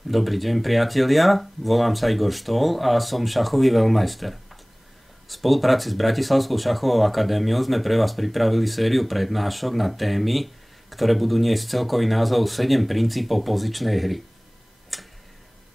Dobrý deň priatelia, volám sa Igor Štol a som šachový veľmajster. V spolupráci s Bratislavskou šachovou akadémiou sme pre vás pripravili sériu prednášok na témy, ktoré budú niesť celkový názov 7 princípov pozičnej hry.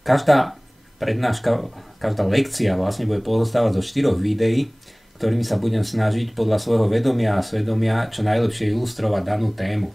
Každá prednáška, každá lekcia vlastne bude pozostávať zo 4 videí, ktorými sa budem snažiť podľa svojho vedomia a svedomia čo najlepšie ilustrovať danú tému.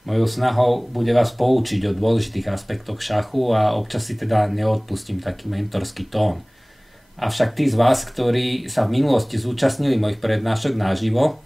Mojou snahou bude vás poučiť o dôležitých aspektoch šachu a občas si teda neodpustím taký mentorský tón. Avšak tí z vás, ktorí sa v minulosti zúčastnili mojich prednášok naživo,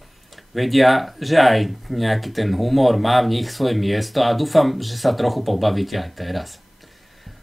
vedia, že aj nejaký ten humor má v nich svoje miesto a dúfam, že sa trochu pobavíte aj teraz.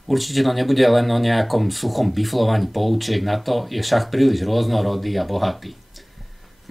Určite to nebude len o nejakom suchom biflovaní poučiek, na to je šach príliš rôznorodý a bohatý.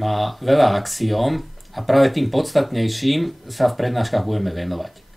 Má veľa axiom, a práve tým podstatnejším sa v prednáškach budeme venovať.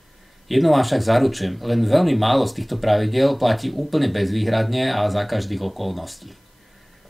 Jedno vám však zaručujem, len veľmi málo z týchto pravidel platí úplne bezvýhradne a za každých okolností.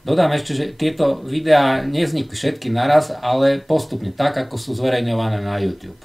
Dodám ešte, že tieto videá nevznikli všetky naraz, ale postupne tak, ako sú zverejňované na YouTube.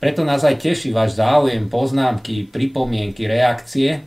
Preto nás aj teší váš záujem, poznámky, pripomienky, reakcie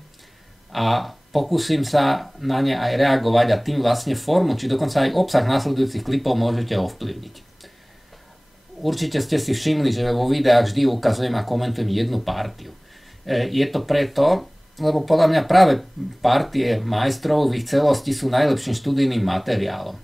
a pokúsim sa na ne aj reagovať a tým vlastne formu, či dokonca aj obsah následujúcich klipov môžete ovplyvniť. Určite ste si všimli, že vo videách vždy ukazujem a komentujem jednu partiu. E, je to preto, lebo podľa mňa práve partie majstrov v ich celosti sú najlepším študijným materiálom.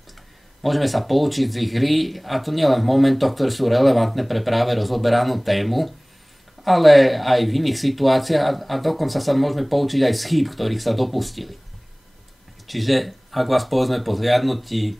Môžeme sa poučiť z ich hry, a to nielen v momentoch, ktoré sú relevantné pre práve rozoberanú tému, ale aj v iných situáciách a, a dokonca sa môžeme poučiť aj z chýb, ktorých sa dopustili. Čiže ak vás povedzme po zviadnutí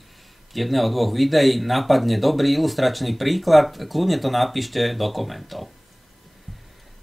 jedného, dvoch videí napadne dobrý ilustračný príklad, kľudne to napíšte do komentov.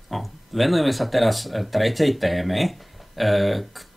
No, venujeme sa teraz e, tretej téme, e,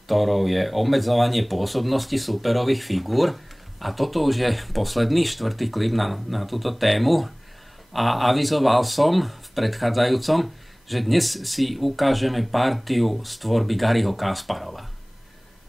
ktorou je obmedzovanie pôsobnosti superových figúr. A toto už je posledný, štvrtý klip na, na túto tému. A avizoval som v predchádzajúcom, že dnes si ukážeme partiu z tvorby Garyho Kasparova.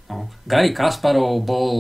No, Gary Kasparov bol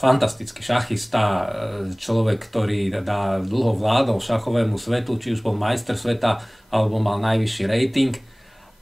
fantastický šachista, e, človek, ktorý dá dlho vládol šachovému svetu, či už bol majster sveta, alebo mal najvyšší rating.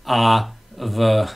A v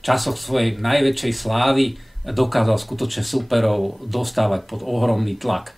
časoch svojej najväčšej slávy dokázal skutočne superov dostávať pod ohromný tlak.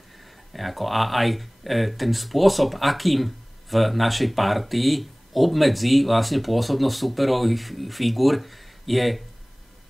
A aj e, ten spôsob, akým v našej partii obmedzí vlastne pôsobnosť superových figúr, je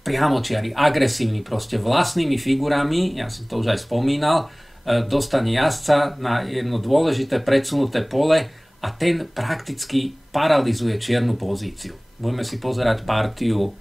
priamočiari, agresívny, proste vlastnými figurami, ja som to už aj spomínal, e, dostane jazdca na jedno dôležité predsunuté pole a ten prakticky paralizuje čiernu pozíciu. Budeme si pozerať partiu e,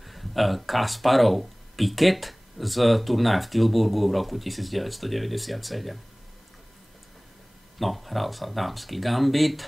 Kasparov Piket z turnaja v Tilburgu v roku 1997. No, hral sa dámsky gambit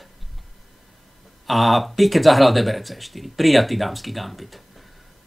a Piket zahral DBR C4, prijatý dámsky gambit.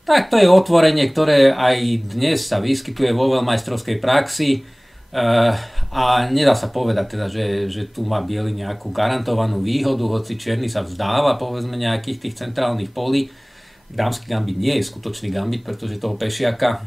Tak to je otvorenie, ktoré aj dnes sa vyskytuje vo veľmajstrovskej praxi eh, a nedá sa povedať teda, že, že tu má biely nejakú garantovanú výhodu, hoci čierny sa vzdáva povedzme nejakých tých centrálnych polí. Dámsky gambit nie je skutočný gambit, pretože toho pešiaka,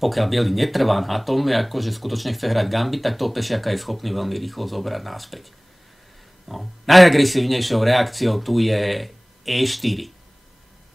pokiaľ biely netrvá na tom, ako skutočne chce hrať gambit, tak toho pešiaka je schopný veľmi rýchlo zobrať náspäť. No. Najagresívnejšou reakciou tu je E4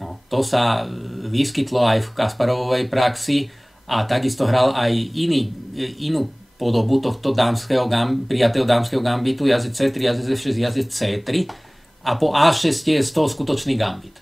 No, to sa vyskytlo aj v Kasparovovej praxi a takisto hral aj iný, inú podobu tohto dámskeho, prijatého dámskeho gambitu, jazdec C3, jazdec F6, jazdec C3 a po A6 je z toho skutočný gambit.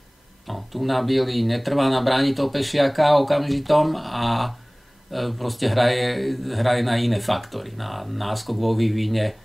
No, tu na bieli netrvá na bráni toho pešiaka okamžitom a e, proste hraje, hraje na iné faktory, na náskok vo vývine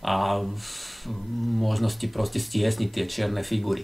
a možnosti proste stiesniť tie čierne figury.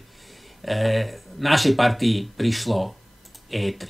E, našej partii prišlo E3.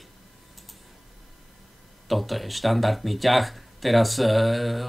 Toto je štandardný ťah. Teraz e,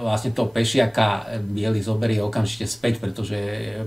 vlastne to pešiaka biely zoberie okamžite späť, pretože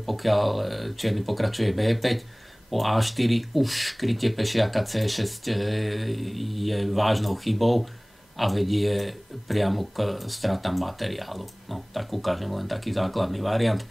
pokiaľ čierny pokračuje B5, po A4 už krytie pešiaka C6 e, je vážnou chybou a vedie priamo k stratám materiálu. No, tak ukážem len taký základný variant.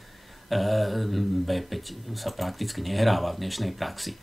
B5 sa prakticky nehráva v dnešnej praxi.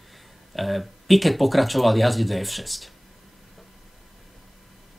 E, Piket pokračoval jazdec F6.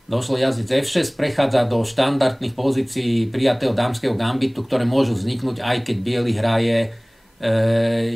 Došlo jazdec F6, prechádza do štandardných pozícií prijatého dámskeho gambitu, ktoré môžu vzniknúť aj keď biely hraje e,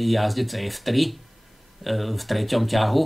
jazdec F3 e, v treťom ťahu.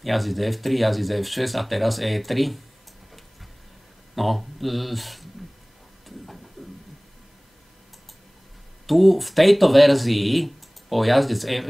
jazdec F3, jazdec F6 a teraz E3. No, tu v tejto verzii po jazdec e,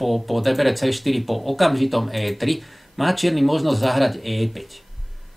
po, po DBR C4 po okamžitom E3 má čierny možnosť zahrať E5.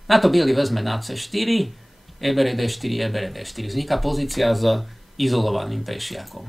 Na to biely vezme na C4, EBR D4, EBR D4. Vzniká pozícia s izolovaným pešiakom.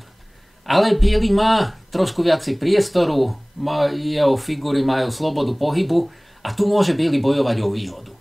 Ale biely má trošku viacej priestoru, má, jeho figúry majú slobodu pohybu a tu môže biely bojovať o výhodu.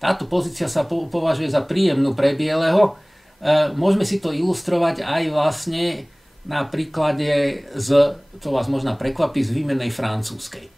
Táto pozícia sa po, považuje za príjemnú pre bieleho. E, môžeme si to ilustrovať aj vlastne na príklade z, to vás možno prekvapí, z výmenej francúzskej.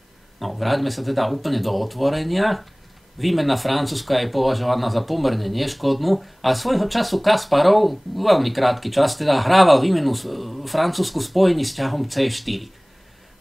No, vráťme sa teda úplne do otvorenia. Výmena Francúzska je považovaná za pomerne neškodnú a svojho času Kasparov, veľmi krátky čas, teda hrával výmenu Francúzsku spojení s ťahom C4.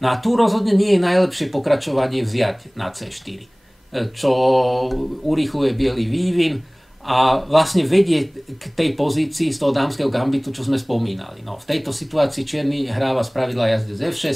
No a tu rozhodne nie je najlepšie pokračovanie vziať na C4, čo urýchluje biely vývin a vlastne vedie k tej pozícii z toho dámskeho gambitu, čo sme spomínali. No, v tejto situácii čierny hráva z pravidla jazde z F6,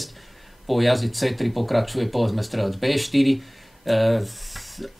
po jazde C3 pokračuje povedzme strelec B4,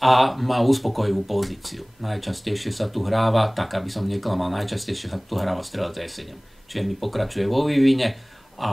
a má uspokojivú pozíciu. Najčastejšie sa tu hráva, tak aby som neklamal, najčastejšie sa tu hráva strelec E7. Čierny pokračuje vo vývine a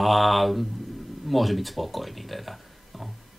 môže byť spokojný teda.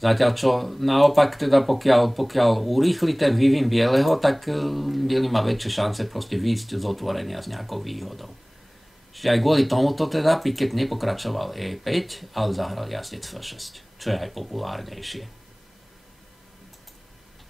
Zatiaľ čo naopak teda pokiaľ, pokiaľ urýchli ten vývin bieleho, tak e, biely má väčšie šance proste výjsť z otvorenia s nejakou výhodou. Čiže aj kvôli tomuto teda Piket nepokračoval E5, ale zahral jazdec F6, čo je aj populárnejšie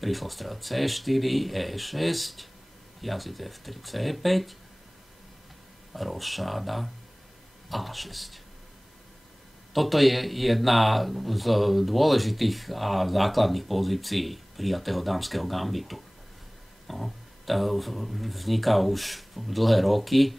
prišlo strel C4, E6, jazyc F3, C5, rošáda A6. Toto je jedna z dôležitých a základných pozícií prijatého dámskeho gambitu. No, vzniká už dlhé roky. E,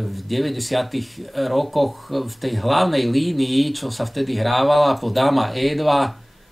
v 90. rokoch v tej hlavnej línii, čo sa vtedy hrávala po dáma E2,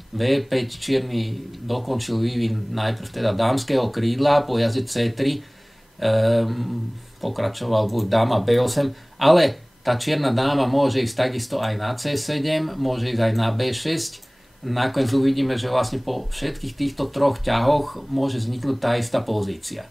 V5 čierny dokončil vývin najprv teda dámskeho krídla po jazde C3, ehm, pokračoval buď dáma B8, ale tá čierna dáma môže ísť takisto aj na C7, môže ísť aj na B6. Nakoniec uvidíme, že vlastne po všetkých týchto troch ťahoch môže vzniknúť tá istá pozícia.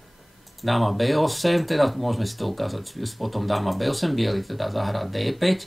Dáma B8, teda môžeme si to ukázať potom dáma B8, biely teda zahrá D5,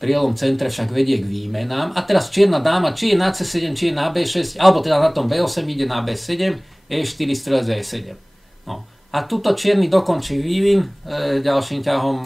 prielom centre však vedie k výmenám. A teraz čierna dáma, či je na C7, či je na B6, alebo teda na tom B8 ide na B7, E4 strelec E7. No. A tuto čierny dokončí vývin, e, ďalším ťahom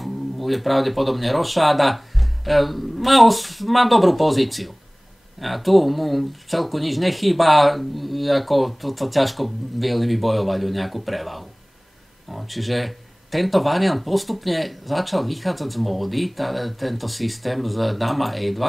bude pravdepodobne rošáda. E, má, má dobrú pozíciu. A tu mu celku nič nechýba, ako to, to ťažko bieli vybojovať o nejakú prevahu. No, čiže tento variant postupne začal vychádzať z módy, tá, tento systém z Dama E2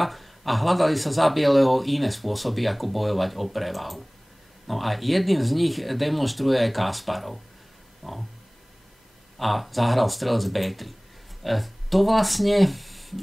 a hľadali sa za bieleho iné spôsoby, ako bojovať o prevahu. No a jedným z nich demonstruje aj Kasparov. No. A zahral strelec B3. E, to vlastne,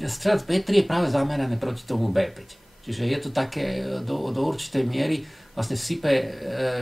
strelec B3 je práve zamerané proti tomu B5. Čiže je to také do, do určitej miery, vlastne sype e,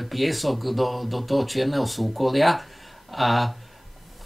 piesok do, do toho čierneho súkolia a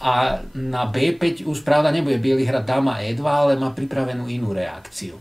a na B5 už pravda nebude biely hrať dáma E2, ale má pripravenú inú reakciu.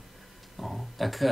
No, tak e,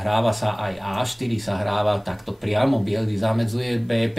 hráva sa aj A4, sa hráva takto priamo, biely zamedzuje B5,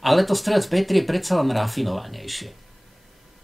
ale to strelec B3 je predsa len rafinovanejšie.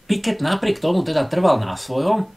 Piket napriek tomu teda trval na svojom,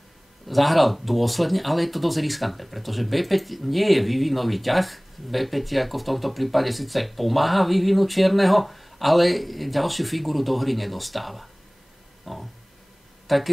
zahral dôsledne, ale je to dosť riskantné, pretože B5 nie je vývinový ťah, B5 je ako v tomto prípade síce pomáha vývinu čierneho, ale ďalšiu figuru do hry nedostáva. No. Tak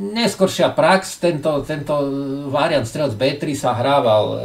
neskoršia prax, tento, tento variant strelec B3 sa hrával e,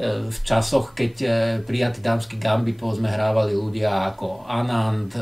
v časoch, keď e, prijatý dámsky gambit povedzme hrávali ľudia ako Anand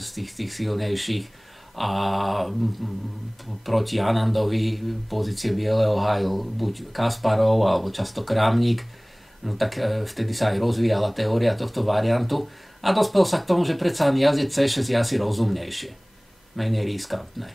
z tých, tých silnejších a proti Anandovi pozície bieleho hajil buď Kasparov alebo často Kramník, no tak vtedy sa aj rozvíjala teória tohto variantu a dospel sa k tomu, že predsa jazdec C6 je asi rozumnejšie menej riskantné.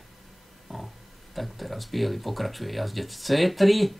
No, tak teraz biely pokračuje jazdec C3.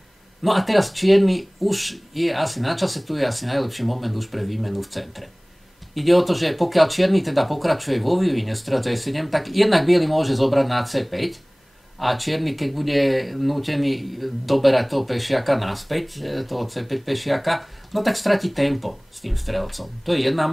No a teraz čierny už je asi na čase, tu je asi najlepší moment už pre výmenu v centre. Ide o to, že pokiaľ čierny teda pokračuje vo vývine strelca E7, tak jednak biely môže zobrať na C5 a čierny, keď bude nútený doberať toho pešiaka naspäť, e, toho C5 pešiaka, no tak stratí tempo s tým strelcom. To je jedna,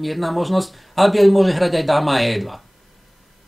jedna možnosť, ale bielý môže hrať aj dáma E2.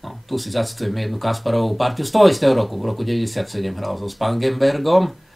No, tu si zacitujem jednu Kasparovú partiu z toho istého roku, v roku 97 hral so Spangenbergom, a,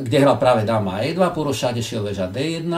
kde hral práve dáma E2, Purošade šiel veža D1,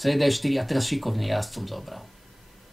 CD4 a teraz šikovne jazdcom zobral.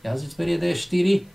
Jazdec berie D4,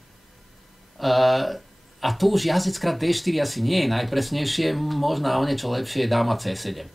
a, tu už jazdec krát D4 asi nie je najpresnejšie, možno o niečo lepšie je dáma C7.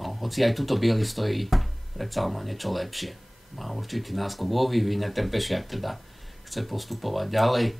No, hoci aj tuto biely stojí predsa má niečo lepšie. Má určitý náskok vo vývine, ten pešiak teda chce postupovať ďalej. E,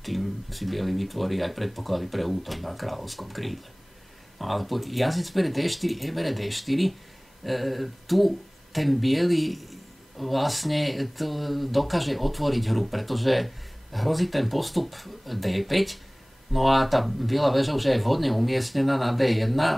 tým si biely vytvorí aj predpoklady pre útok na kráľovskom krídle. Ale po jazdec bere D4, E bere D4, e, tu ten biely vlastne dokáže otvoriť hru, pretože hrozí ten postup D5, no a tá biela väža už je vhodne umiestnená na D1, e,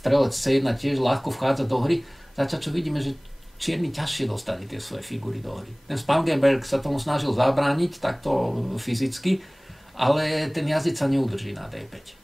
strelec C1 tiež ľahko vchádza do hry, zatiaľ čo vidíme, že čierny ťažšie dostane tie svoje figury do hry. Ten Spangenberg sa tomu snažil zabrániť takto fyzicky, ale ten jazdec sa neudrží na D5.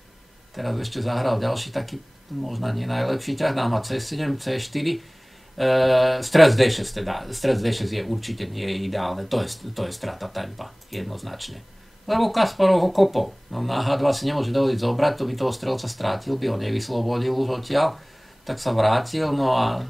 Teraz ešte zahral ďalší taký, možno nie najlepší ťah, dáma C7, C4, Uh, stres D6 teda, stres D6 je určite nie je ideálne, to je, to je strata tempa, jednoznačne. Lebo Kasparov ho kopol, no na H2 si nemôže dovoliť zobrať, to by toho strelca strátil, by ho nevyslobodil už odtiaľ, tak sa vrátil, no a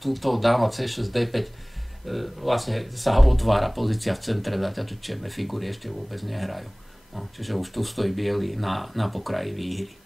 túto dáma C6 D5 e, vlastne sa otvára pozícia v centre, zatiaľ čo čierne figúry ešte vôbec nehrajú. No, čiže už tu stojí biely na, na pokraji výhry.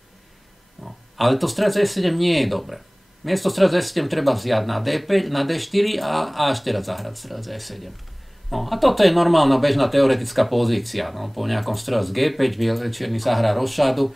No. Ale to stred E7 nie je dobré Miesto strelec E7 treba vziať na, D5, na D4 a, a až teraz zahrať strelec E7. No, a toto je normálna bežná teoretická pozícia. No, po nejakom strelec G5, čierny sa hrá rozšádu.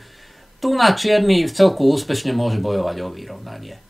Tu na čierny v celku úspešne môže bojovať o vyrovnanie.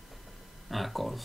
Ako,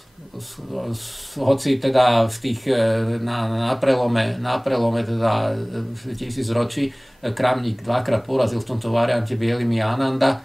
hoci teda v tých, e, na, na, prelome, na prelome teda e, tisíc ročí e, Kramník dvakrát porazil v tomto variante bielými Ananda,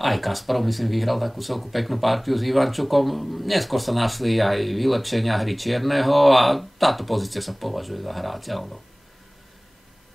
aj Kasparov, myslím, vyhral takú celku peknú partiu s Ivančukom. Neskôr sa našli aj vylepšenia hry Čierneho a táto pozícia sa považuje za hráteľnú.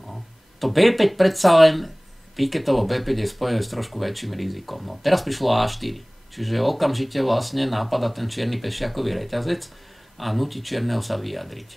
No. To B5 predsa len, Piketovo B5 je spojené s trošku väčším rizikom. No, teraz prišlo A4, čiže okamžite vlastne nápada ten čierny pešiakový reťazec a nutí Čierneho sa vyjadriť.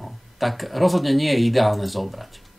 No, tak rozhodne nie je ideálne zobrať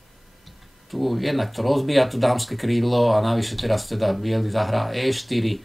tu jednak to rozbíja tu dámske krídlo a navyše teraz teda biely zahrá E4, e,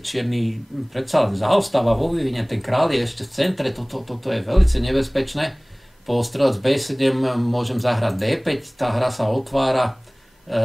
čierny predsa len zaostáva vo vývine, ten král je ešte v centre, toto, toto je veľmi nebezpečné. Po strelec B7 môžem zahrať D5, tá hra sa otvára, e,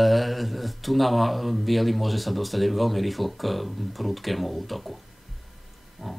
tu na biely môže sa dostať veľmi rýchlo k prúdkému útoku. No.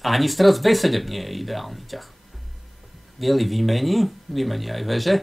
Ani strelec B7 nie je ideálny ťah. Bielý vymení, vymení aj veže,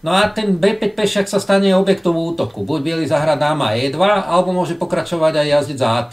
No a ten B5 pešak sa stane objektom útoku. Buď biely zahra dáma E2, alebo môže pokračovať aj jazdec A3.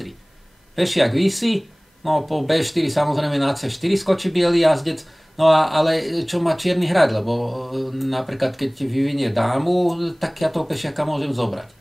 Pešiak vysí, no po B4 samozrejme na C4 skočí biely jazdec, no a, ale čo má čierny hrať, lebo e, napríklad keď vyvinie dámu, tak ja toho pešiaka môžem zobrať.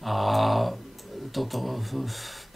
A toto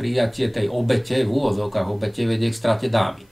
prijatie tej obete, v úvozovkách obete vedie k strate dámy.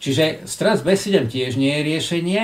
Čiže stres B7 tiež nie je riešenie,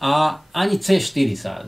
a ani C4 sa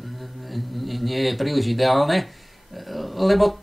nie je príliš ideálne, lebo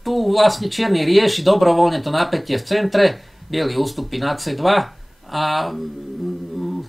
tu vlastne čierny rieši dobrovoľne to napätie v centre, biely ústupy na C2 a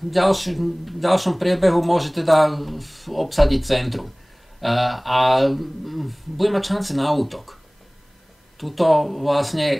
v ďalšom, v ďalšom priebehu môže teda obsadiť centrum. A bude mať šance na útok. Tuto vlastne e,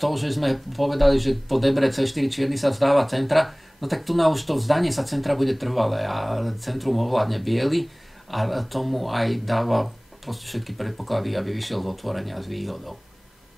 to, že sme povedali, že po debre C4 čierny sa vzdáva centra, no tak tu na už to vzdanie sa centra bude trvalé a centrum ovládne biely a tomu aj dáva proste všetky predpoklady, aby vyšiel z otvorenia s výhodou.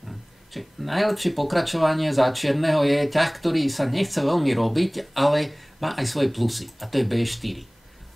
Hm. Čiže najlepšie pokračovanie za čierneho je ťah, ktorý sa nechce veľmi robiť, ale má aj svoje plusy a to je B4.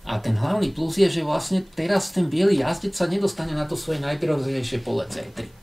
A ten hlavný plus je, že vlastne teraz ten biely jazdec sa nedostane na to svoje najprirodzenejšie pole C3.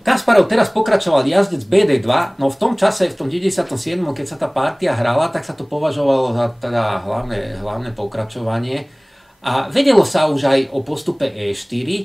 Kasparov teraz pokračoval jazdec BD2, no v tom čase, v tom 97. keď sa tá partia hrala, tak sa to považovalo za teda hlavné, hlavné pokračovanie. A vedelo sa už aj o postupe E4, e,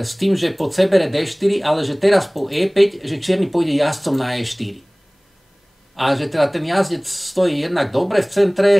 s tým, že po C bere D4, ale že teraz po E5, že čierny pôjde jazdcom na E4. A že teda ten jazdec stojí jednak dobre v centre,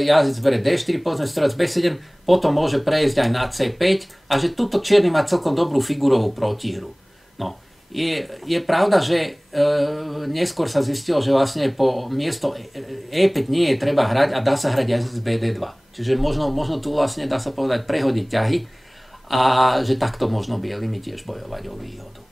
jazdec bere D4, povedzme strelec B7, potom môže prejsť aj na C5 a že tuto čierny má celkom dobrú figurovú protihru. No, je, je pravda, že e, neskôr sa zistilo, že vlastne po miesto E5 nie je treba hrať a dá sa hrať z BD2. Čiže možno, možno tu vlastne dá sa povedať prehodiť ťahy a že takto možno bielými tiež bojovať o výhodu.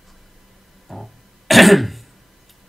No.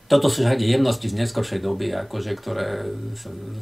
Toto sú však jemnosti z neskoršej doby, akože, ktoré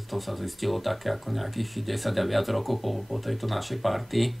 to sa zistilo také ako nejakých 10 a viac rokov po, po tejto našej partii.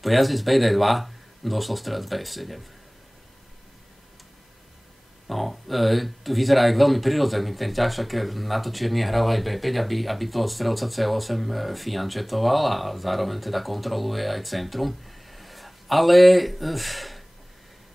Po jazde z BD2 došlo strelec B7 No, e, vyzerá aj veľmi prirodzený ten ťah, však na to Čierny hral aj B5, aby, aby toho strelca C8 e, fiančetoval a zároveň teda kontroluje aj centrum. Ale e,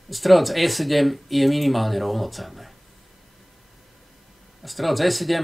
strelec E7 je minimálne rovnocenné. Strelec E7, e,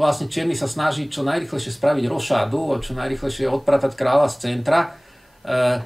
vlastne Čierny sa snaží čo najrychlejšie spraviť rošádu, čo najrychlejšie odpratať kráľa z centra. E,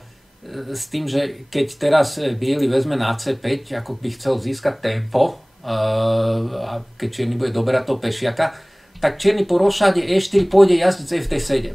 s tým, že keď teraz Bielý vezme na C5, ako by chcel získať tempo, a keď Čierny bude dobrať toho pešiaka, tak Čierny po rošade E4 pôjde jazdec FT7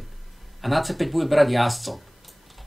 a na C5 bude brať jazdcom.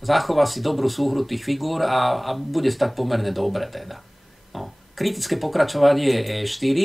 Zachová si dobrú súhru tých figúr a, a bude stať pomerne dobre teda. No. Kritické pokračovanie je E4,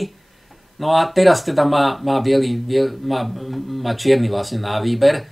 no a teraz teda má, má, bielý, biel, má, má čierny vlastne na výber. E,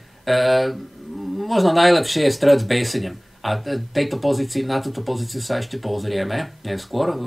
možno najlepšie je strelec B7 a tejto pozícii, na túto pozíciu sa ešte pozrieme neskôr, e,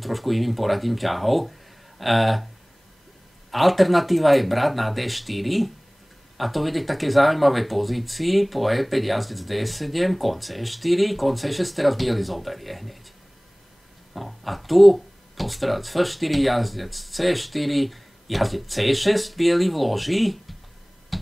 trošku iným poradím ťahov. E, alternatíva je brať na D4 a to vedie k takej zaujímavej pozícii po E5 jazdec D7, konce E4, konce E6 teraz biely zoberie hneď. No, a tu postrelec F4, jazdec C4, jazdec C6 biely vloží,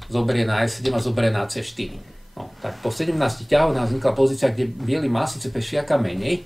zoberie na E7 a zoberie na C4. No, tak po 17 ťahoch nám vznikla pozícia, kde biely má síce pešiaka menej,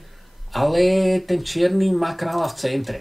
ale ten čierny má kráľa v centre.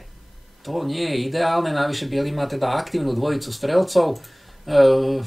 To nie je ideálne, navyše biely má teda aktívnu dvojicu strelcov, e,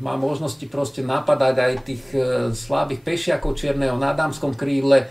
má možnosti proste napadať aj tých e, slabých pešiakov čierneho na dámskom krídle,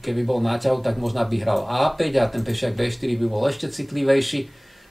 keby bol náťahu, tak možno by hral A5 a ten pešiak B4 by bol ešte citlivejší.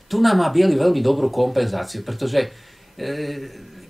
Tu nám má biely veľmi dobrú kompenzáciu, pretože e,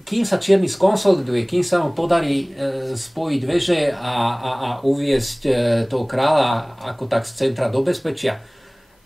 kým sa Čierny skonsoliduje, kým sa mu podarí e, spojiť veže a, a, a uviesť e, toho kráľa ako tak z centra do bezpečia,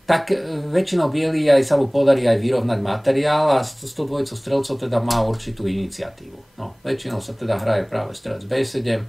tak väčšinou bielý aj sa mu podarí aj vyrovnať materiál a s, s tou dvojicou strelcov teda má určitú iniciatívu. No, väčšinou sa teda hraje práve strelec B7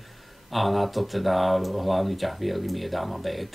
a na to teda hlavný ťah bielým je dáma B3.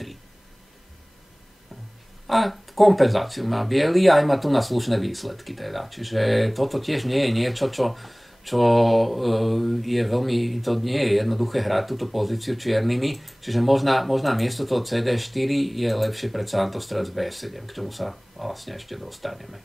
A kompenzáciu má biely a aj má tu na slušné výsledky teda. Čiže toto tiež nie je niečo, čo čo e, je veľmi, to nie je jednoduché hrať túto pozíciu čiernymi, čiže možná, možná miesto toho CD4 je lepšie predsa to strelec B7, k čomu sa vlastne ešte dostaneme.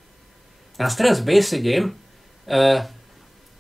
Na strelec B7 e,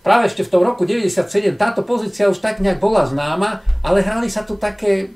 práve ešte v tom roku 97 táto pozícia už tak nejak bola známa, ale hrali sa tu také,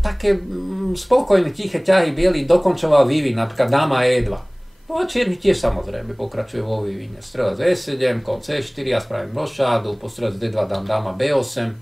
také mm, spokojné, tiché ťahy, biely dokončoval vývin, napríklad dáma E2 No a čierny tiež samozrejme pokračuje vo vývine. Strelec E7, kon C4, ja spravím rošádu, po strelec D2 dám dáma B8,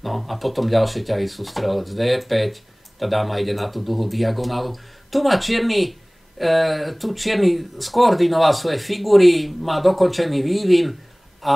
no a potom ďalšie ťahy sú strelec D5, tá dáma ide na tú dlhú diagonálu. Tu má čierny, e, tu čierny skoordinoval svoje figúry, má dokončený vývin a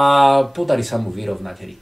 podarí sa mu vyrovnať hry.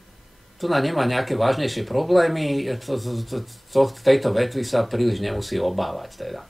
Tu na nemá nejaké vážnejšie problémy, to, to, to, to, tejto vetvy sa príliš nemusí obávať teda.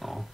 No.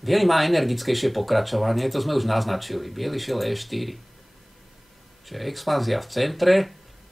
Bielý má energickejšie pokračovanie, to sme už naznačili. Bielý šiel E4. Čiže expanzia v centre,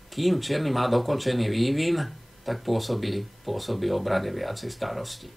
kým čierny má dokončený vývin, tak pôsobí, pôsobí obrane viacej starosti.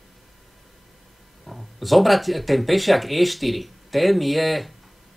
No. Zobrať ten pešiak E4, ten je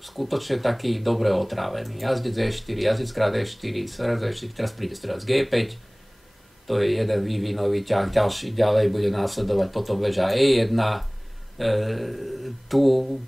skutočne taký dobre otrávený. Jazdec E4, jazdec krát E4, strelec E4, teraz príde strelec G5, to je jeden vývinový ťah, ďalší, ďalej bude následovať potom väža E1, E, tu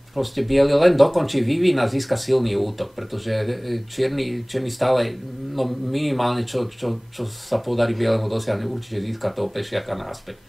proste biely len dokončí vývin a získa silný útok, pretože e, čierny, čierny stále, no minimálne čo, čo, čo sa podarí bielemu dosiahnuť, určite získa toho pešiaka náspäť.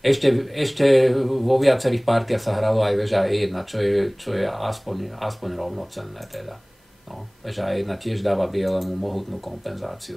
Ešte, ešte vo viacerých partiách sa hralo aj väža E1, čo je, čo je aspoň, aspoň rovnocenné teda. No, väža E1 tiež dáva bielemu mohutnú kompenzáciu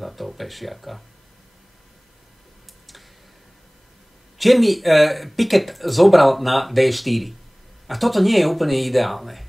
za toho pešiaka. Čierny e, Piket zobral na D4. A toto nie je úplne ideálne.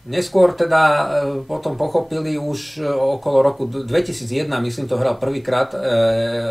Neskôr teda e, potom pochopili už okolo roku 2001, myslím to hral prvýkrát e,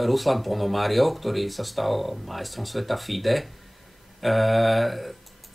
Ruslan Ponomáriov, ktorý sa stal majstrom sveta FIDE. E,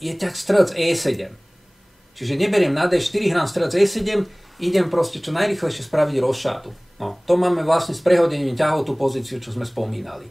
je ťah strelec E7. Čiže neberiem na D4, hrám strelec E7, idem proste čo najrychlejšie spraviť rozšátu. No, to máme vlastne s prehodením ťahov tú pozíciu, čo sme spomínali.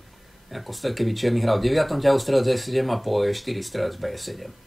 Ako keby Čierny hral v 9. ťahu strelec E7 a po E4 strelec B7.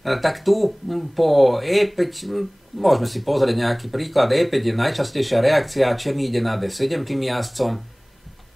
A tak tu po E5 môžeme si pozrieť nejaký príklad. E5 je najčastejšia reakcia, Čierny ide na D7 tým jazdcom,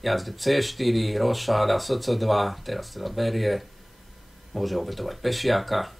jazde C4, rošáda, SC2, teraz teda berie, môže obetovať pešiaka,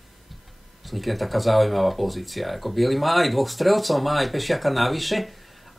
vznikne taká zaujímavá pozícia. Ako Bielý má aj dvoch strelcov, má aj pešiaka navyše,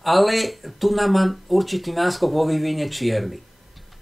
ale tu nám má určitý náskok vo vývine čierny.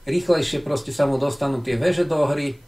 Rýchlejšie proste sa mu dostanú tie veže do hry,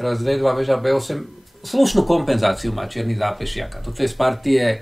strelec D2, veža B8, slušnú kompenzáciu má čierny za pešiaka. Toto je z partie e,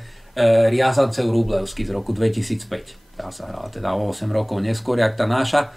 Riazancev Rublevský z roku 2005. Tá sa hrala teda o 8 rokov neskôr, jak tá náša.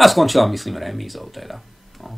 A skončila, myslím, remízou teda. No.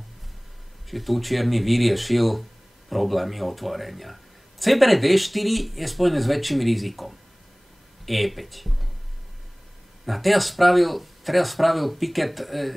Čiže tu čierny vyriešil problémy otvorenia. CBR D4 je spojené s väčším rizikom. E5. No a teraz spravil, teraz spravil Piket, e,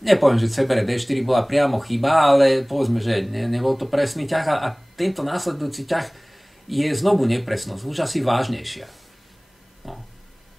nepoviem, že CBR D4 bola priamo chyba, ale povedzme, že ne, nebol to presný ťah a, a tento následujúci ťah je znovu nepresnosť, už asi vážnejšia. No.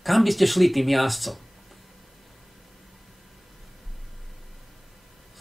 Kam by ste šli tým jazdcom?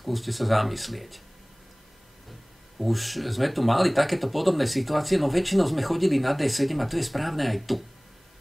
Skúste sa zamyslieť už sme tu mali takéto podobné situácie, no väčšinou sme chodili na D7 a to je správne aj tu.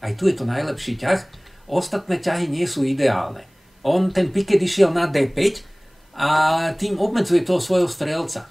Aj tu je to najlepší ťah. Ostatné ťahy nie sú ideálne. On, ten Piket išiel na D5 a tým obmedzuje toho svojho strelca.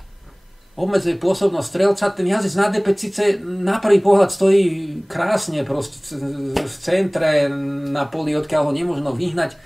Obmedzuje pôsobnosť strelca. Ten jazdec na D5 síce na prvý pohľad stojí krásne proste v centre na poli, odkiaľ ho nemožno vyhnať,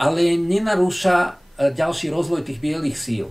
ale nenarúša e, ďalší rozvoj tých bielých síl.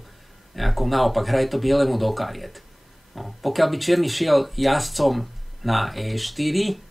Ako naopak, hraje to bielemu do kariet. No, pokiaľ by čierny šiel jazdcom na E4, mm,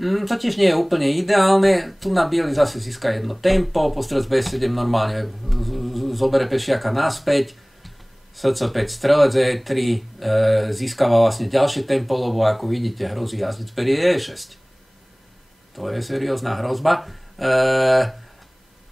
to tiež nie je úplne ideálne. Tu na biely zase získa jedno tempo, postrelec B7 normálne zobere pešiaka naspäť, SC5 strelec E3 e, získava vlastne ďalšie tempo, lebo ako vidíte hrozí jazdec berie E6. To je seriózna hrozba. E,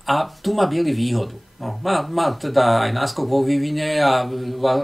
a tu má biely výhodu. No, má, má teda aj náskok vo vývine a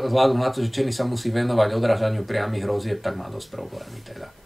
vzhľadom na to, že Černý sa musí venovať odrážaniu priamých hrozieb, tak má dosť problémy teda.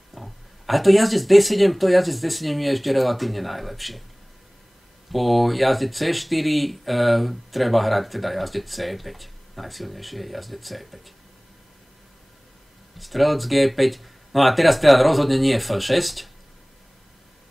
Ale to jazdec D7, to jazdec D7 je ešte relatívne najlepšie. Po jazde C4 e, treba hrať teda jazdec C5. Najsilnejšie je jazdec C5. Strelec G5. No a teraz teda rozhodne nie F6,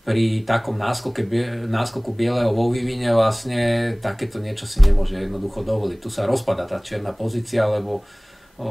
pri takom náskoke, náskoku bieleho vo vývine vlastne takéto niečo si nemôže jednoducho dovoliť. Tu sa rozpada tá čierna pozícia, lebo o,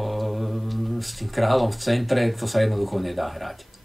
s tým kráľom v centre to sa jednoducho nedá hrať.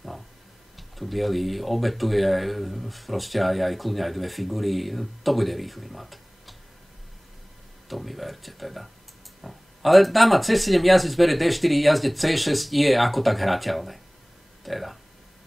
Tu biely obetuje proste aj, aj kľudne aj dve figúry. To bude rýchly mat. To mi verte teda. No. Ale dáma C7, jazdec bere D4, jazdec C6 je ako tak hrateľné. Teda.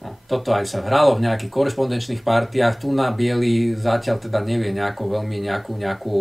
No, toto aj sa hralo v nejakých korešpondenčných partiách, tu na biely zatiaľ teda nevie nejako veľmi nejakú, nejakú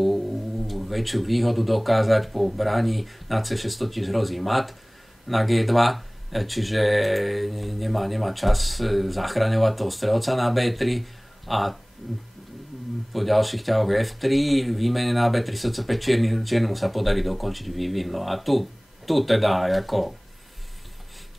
väčšiu výhodu dokázať po braní na C6 totiž hrozí mat na G2, čiže nemá, nemá čas e, zachraňovať toho strelca na B3 a po ďalších ťahoch F3, výmene na B3, SC5 čierny, čiernu sa podarí dokončiť vývin. No a tu, tu teda ako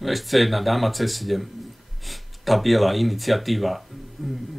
C1, dáma C7, tá biela iniciatíva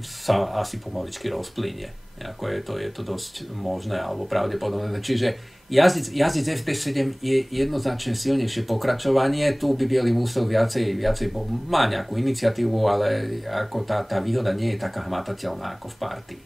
sa asi pomaličky rozplynie. Ako je to, je to dosť možné alebo pravdepodobné. Čiže jazdec, jazdec FT7 je jednoznačne silnejšie pokračovanie. Tu by biely musel viacej, viacej má nejakú iniciatívu, ale ako tá, tá výhoda nie je taká hmatateľná ako v partii.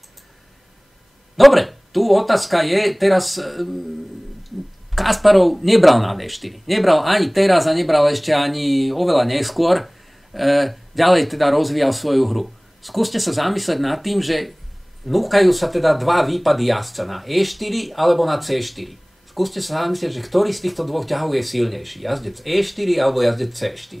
Dobre, tu otázka je, teraz mm, Kasparov nebral na D4. Nebral ani teraz a nebral ešte ani oveľa neskôr. E, ďalej teda rozvíjal svoju hru. Skúste sa zamyslieť nad tým, že núkajú sa teda dva výpady jazdca na E4 alebo na C4. Skúste sa zamyslieť, že ktorý z týchto dvoch ťahov je silnejší. Jazdec E4 alebo jazdec C4.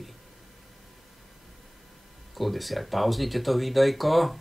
Kľudne si aj pauznite to videjko.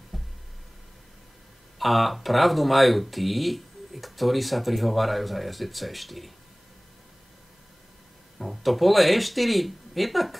A pravdu majú tí, ktorí sa prihovárajú za jazdec C4. No, to pole E4, jednak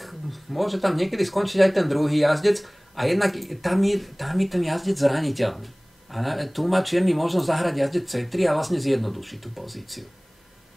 môže tam niekedy skončiť aj ten druhý jazdec a jednak tam je, tam je ten jazdec zraniteľný. A tu má čierny možnosť zahrať jazdec C3 a vlastne zjednodušiť tú pozíciu.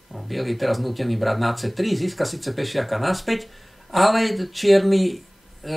No, bielý je teraz nutený brať na C3, získa síce pešiaka naspäť, ale čierny, e,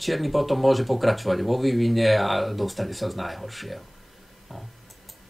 čierny potom môže pokračovať vo vývine a dostane sa z najhoršieho.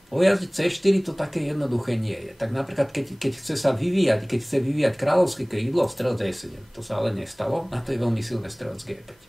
O jazde C4 to také jednoduché nie je. Tak napríklad, keď, keď chce sa vyvíjať, keď chce vyvíjať kráľovské krídlo, strelec E7. To sa ale nestalo, na to je veľmi silné strelec G5.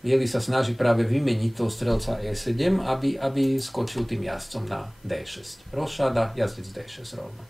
Bielý sa snaží práve vymeniť toho strelca E7, aby, aby skočil tým jazdcom na D6. Rošada, jazdec D6 rovno.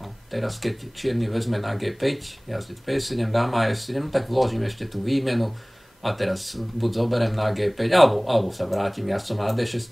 No, teraz keď čierny vezme na G5, jazdec P7, dáma E7, no tak vložím ešte tú výmenu a teraz buď zoberiem na G5, alebo, alebo sa vrátim jazdcom na D6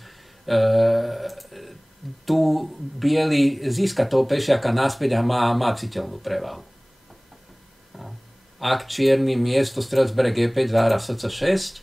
tu biely získa toho pešiaka naspäť a má, má citeľnú prevahu. Ak čierny miesto strelec bere G5, zahra SC6,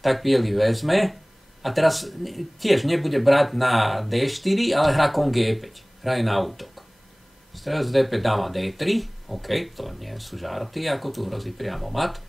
tak biely vezme a teraz tiež nebude brať na D4, ale hrá kon G5. Hraje na útok. Strelec D5 dáma D3, OK, to nie sú žarty, ako tu hrozí priamo mat.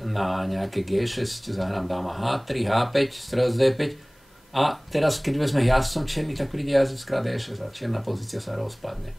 Na nejaké G6 zahrám dáma H3, H5, strelec D5, a teraz, keď vezme jazdcom černý, tak príde jazdec krát E6 a čierna pozícia sa rozpadne.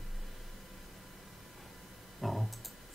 No.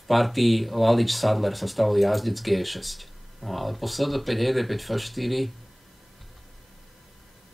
Partii Lalič Sadler sa stalo jazdec G6. No ale po SD5, ED5, F4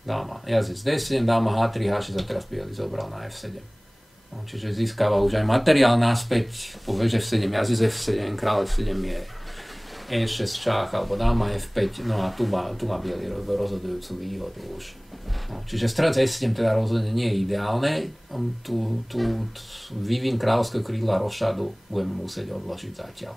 dáma jazdec D7, dáma H3, H6 a teraz bielý zobral na F7. No, čiže získava už aj materiál naspäť po veže F7, jazdec F7, kráľ F7 je E6 šach alebo dáma F5, no a tu má, tu má bielý rozhodujúcu výhodu už. No, čiže stred E7 teda rozhodne nie je ideálne, tu, tu, tu vývin kráľovského krídla rošadu budeme musieť odložiť zatiaľ.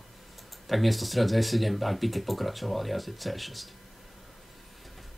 Tak miesto stred E7 aj Piket pokračoval jazdec C6.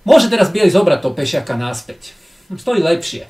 Môže teraz bielý zobrať toho pešiaka naspäť. Stojí lepšie.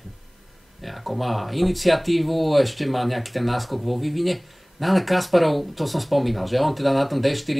Nejako má iniciatívu, ešte má nejaký ten náskok vo vývine No ale Kasparov, to som spomínal, že on teda na tom D4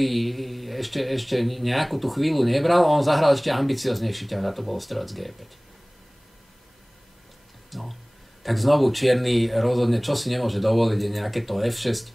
ešte, ešte nejakú tú chvíľu nebral, on zahral ešte ambicioznejší ťah a to bolo strelec G5. No. Tak znovu čierny rozhodne, čo si nemôže dovoliť, je nejaké to F6,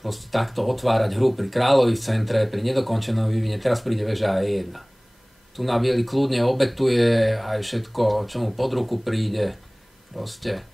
proste takto otvárať hru pri kráľovi v centre, pri nedokončenom vývine, teraz príde väža E1. Tu na bieli kľudne obetuje aj všetko, čo mu pod ruku príde, proste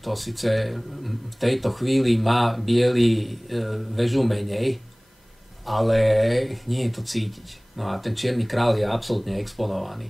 to síce v tejto chvíli má biely e, väžu menej, ale nie je to cítiť. No a ten čierny král je absolútne exponovaný.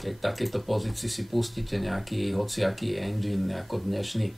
Keď v takejto pozícii si pustíte nejaký hociaký engine ako dnešný,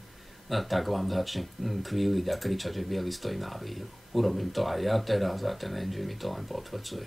no, tak vám začne kvíliť a kričať, že biely stojí na výhru. Urobím to aj ja teraz a ten engine mi to len potvrdzuje.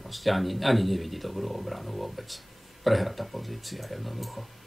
Proste ani, ani nevidí dobrú obranu vôbec. Prehratá pozícia jednoducho.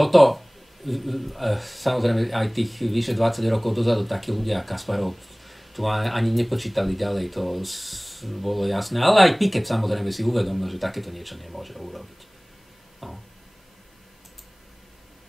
Toto, e, e, samozrejme aj tých vyše 20 rokov dozadu takí ľudia Kasparov tu ani nepočítali ďalej, to bolo jasné. Ale aj Piket samozrejme si uvedomil, že takéto niečo nemôže urobiť. No.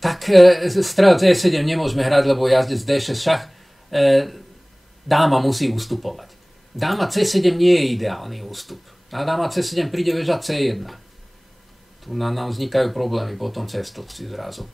Tak e, strelec E7 nemôžeme hrať, lebo jazdec D6 šach. E, dáma musí ustupovať. Dáma C7 nie je ideálny ústup. Na dáma C7 príde väža C1 tu na, nám vznikajú problémy potom cestovci zrazu.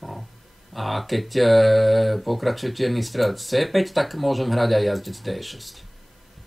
No. A keď e, pokračuje čierny strelec C5, tak môžem hrať aj jazdec D6.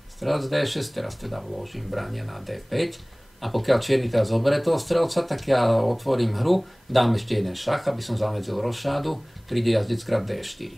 Strelec D6, teraz teda vložím branie na D5. A pokiaľ čierny teraz zoberie toho strelca, tak ja otvorím hru, dám ešte jeden šach, aby som zamedzil rozšádu, príde jazdec krát D4.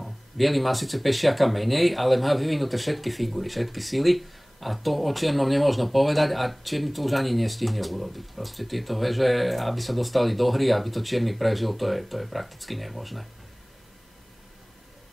No. Bielý má síce pešiaka menej, ale má vyvinuté všetky figúry, všetky sily a to o čiernom nemôžno povedať a čierny to už ani nestihne urobiť. Proste tieto veže, aby sa dostali do hry, aby to čierny prežil, to je, to je prakticky nemožné.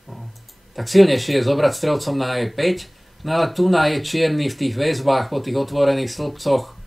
No. Tak silnejšie je zobrať strelcom na E5, no ale tu na je čierny v tých väzbách, po tých otvorených slupcoch,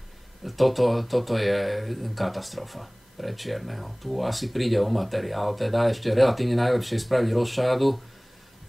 toto, toto je katastrofa pre čierneho. Tu asi príde o materiál, teda ešte relatívne najlepšie spraviť rozšádu,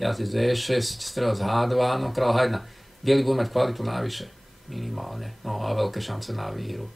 jazdec E6, strelec H2, no král H1 Bielý bude mať kvalitu návyše, minimálne, no a veľké šance na výhru.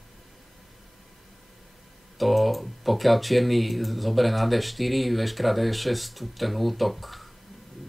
To, pokiaľ čierny zoberie na D4, veškrát D6, tu ten útok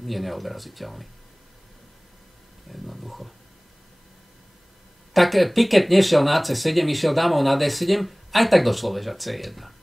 je neodraziteľný. Jednoducho. Tak Piket nešiel na C7, išiel dámov na D7, aj tak došlo veža C1.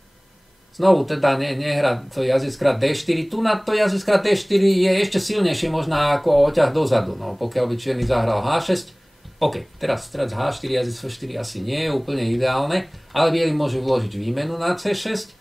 Znovu teda ne, nehra to jazdec krát D4. Tu na to jazdec krát D4 je ešte silnejšie možná ako oťah dozadu. No, pokiaľ by čierny zahral H6, OK, teraz strelec H4, jazdec F4 asi nie je úplne ideálne, ale biely môže vložiť výmenu na C6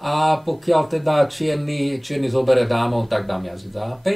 a pokiaľ teda čierny, čierny zobere dámov, tak dám jazdec A5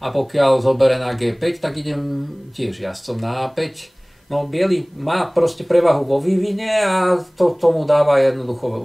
a pokiaľ zobere na G5, tak idem tiež jazdcom na A5 No biely má proste prevahu vo vývine a to tomu dáva jednoducho e,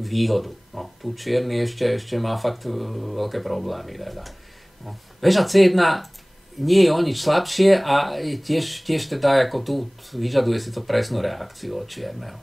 výhodu. No, tu čierny ešte, ešte má fakt e, veľké problémy. Teda. No. Veža C1 nie je o nič slabšie a tiež, tiež teda ako tu vyžaduje si to presnú reakciu od čierneho.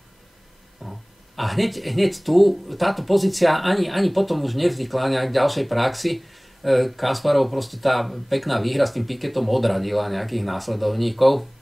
No. A hneď, hneď tu, táto pozícia ani, ani potom už nevznikla nejak ďalšej praxi. E, Kasparov proste tá pekná výhra s tým piketom odradila nejakých následovníkov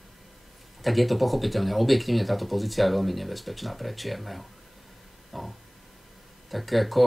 tak je to pochopiteľne, objektívne táto pozícia je veľmi nebezpečná pre Čierneho. No. Tak ako...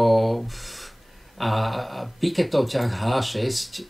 A, a Piketov ťah H6,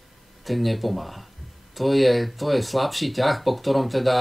ten nepomáha. To je, to je slabší ťah, po ktorom teda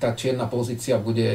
tá čierna pozícia bude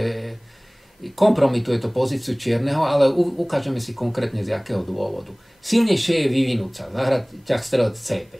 kompromituje to pozíciu čierneho, ale u, ukážeme si konkrétne z jakého dôvodu. Silnejšie je vyvinúť sa, zahrať ťah strelec C5.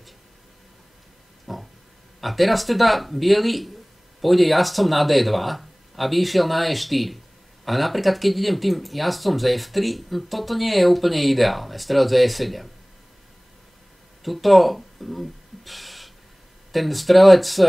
No. A teraz teda biely pôjde jazdcom na D2, aby išiel na E4. A napríklad, keď idem tým jazdcom z F3, no toto nie je úplne ideálne. Strelec E7. Tuto ten strelec e,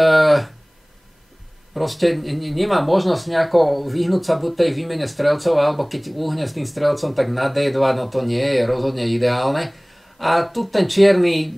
proste nemá možnosť nejako vyhnúť sa buď tej výmene strelcov, alebo keď uhne s tým strelcom, tak na D2, no to nie je rozhodne ideálne. A tu ten čierny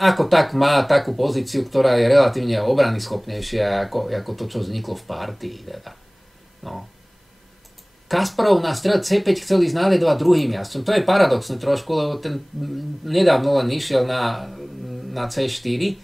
ako tak má takú pozíciu, ktorá je relatívne obrany schopnejšia ako, ako to, čo vzniklo v partii. Teda. No. Kasparov na stred C5 chcel ísť na D2 druhým jazdcom. To je paradoxné trošku, lebo ten nedávno len išiel na, na C4.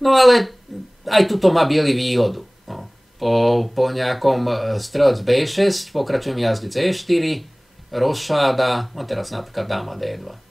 No ale aj tuto má biely výhodu. No. Po, po nejakom e, strelec B6 pokračujem jazdec E4, rozšáda, no teraz napríklad dáma D2.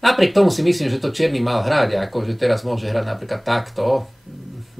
Napriek tomu si myslím, že to Čierny mal hrať, ako že teraz môže hrať napríklad takto,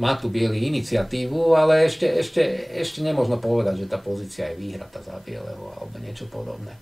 má tu biely iniciatívu, ale ešte, ešte, ešte nemôžno povedať, že tá pozícia je výhrata za bieleho alebo niečo podobné.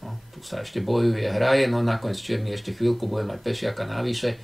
No, tu sa ešte bojuje, hraje, no nakoniec Čierny ešte chvíľku bude mať pešiaka navyše.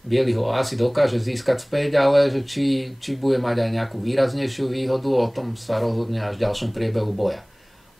Bielý ho asi dokáže získať späť, ale že či, či bude mať aj nejakú výraznejšiu výhodu, o tom sa rozhodne až v ďalšom priebehu boja.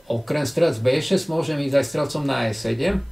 Okrem strelc B6 môžem ísť aj strelcom na E7,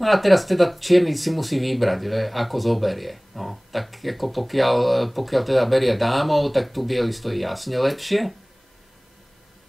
No a teraz teda čierny si musí vybrať, že ako zoberie. No, tak ako pokiaľ, pokiaľ teda berie dámov, tak tu biely stojí jasne lepšie.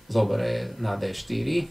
Zoberie na D4.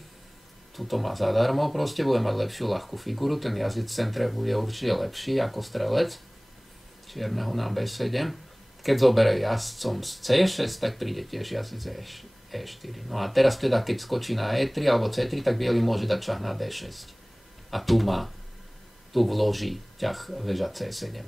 Tuto má zadarmo proste, bude mať lepšiu ľahkú figuru. Ten jazdec v centre bude určite lepší ako strelec. Čierneho na B7. Keď zoberie jazdcom z C6, tak príde tiež jazdec E4. E no a teraz teda, keď skočí na E3 alebo C3, tak biely môže dať čah na D6. A tu má tu vloží ťah väža C7.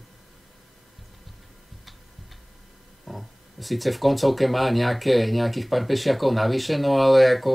No. Sice v koncovke má nejaké, nejakých pár pešiakov navyše, no ale ako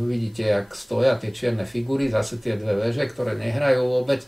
vidíte, jak stoja tie čierne figúry, zase tie dve veže, ktoré nehrajú vôbec.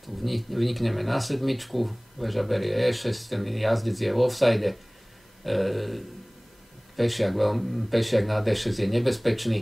Tu vnikneme na sedmičku, väža berie E6, ten jazdec je v offside. E, pešiak, pešiak na D6 je nebezpečný.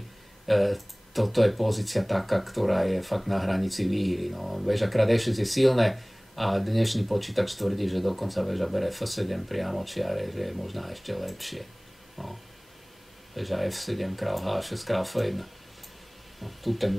E, toto je pozícia taká, ktorá je fakt na hranici výhry. No, väža E6 je silné a dnešný počítač tvrdí, že dokonca väža bere F7 priamo čiare, že je možná ešte lepšie. No. Väža F7, král H6, král F1. No, tu ten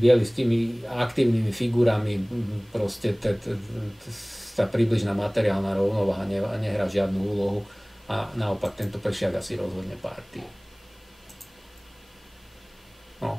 e, s tými aktívnymi figurami proste t, t, t, tá približná materiálna rovnováha ne, nehrá žiadnu úlohu a naopak tento pešiak asi rozhodne partiu. No,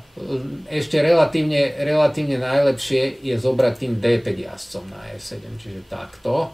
ešte relatívne, relatívne najlepšie je zobrať tým D5 jazdcom na E7, čiže takto.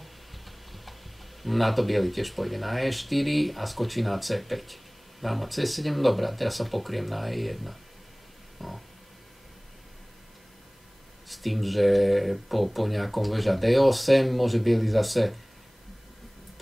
Na to biely tiež pôjde na E4 a skočí na C5. Dáma C7, dobrá, teraz sa pokriem na E1. No. S tým, že po, po nejakom veža D8 môže biely zase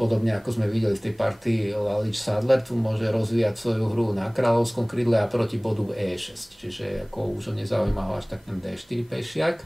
Podobne ako sme videli v tej partii Lalič Sadler, tu môže rozvíjať svoju hru na kráľovskom krydle a proti bodu E6. Čiže ako už ho nezaujíma až tak ten D4 pešiak.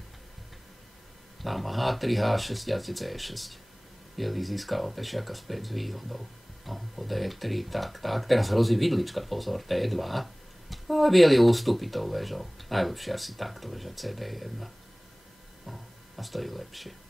Dáma H3, H6, jazdec E6. Bielý získava pešiaka späť s výhodou. No, po D3, tak, tak. Teraz hrozí vidlička, pozor, T2. No a bieli ústupy tou vežou. Najlepšie asi takto veža CD1. No, a stojí lepšie.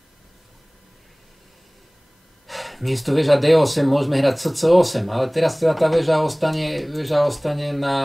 Miesto veža D8 môžeme hrať CC8, ale teraz teda tá väža ostane, väža ostane na,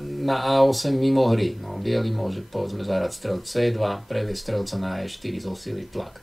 na A8 mimo hry. No, biely môže povedzme zahrať strel C2, previesť strelca na E4, zosiliť tlak.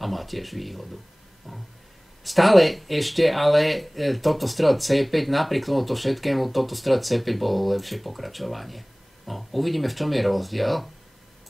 A má tiež výhodu. No. Stále ešte ale e, toto strel C5, napriek tomuto všetkému, toto strel C5 bolo lepšie pokračovanie. No, uvidíme, v čom je rozdiel.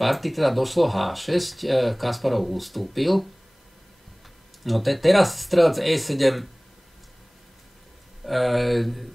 Party teda došlo H6, e, Kasparov ustúpil. No te, teraz strelec E7 e,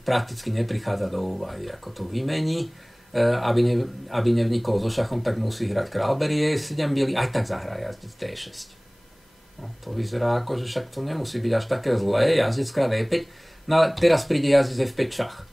prakticky neprichádza do úvahy, ako to vymení. E, aby, ne, aby nevnikol so šachom, tak musí hrať král berie E7, biely aj tak zahrá jazdec D6. No, to vyzerá ako, že však to nemusí byť až také zlé, jazdec krát E5, no ale teraz príde jazdec F5 šach.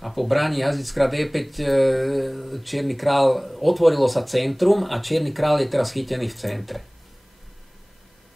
A po bráni jazdec krát E5 e, čierny král, otvorilo sa centrum a čierny král je teraz chytený v centre.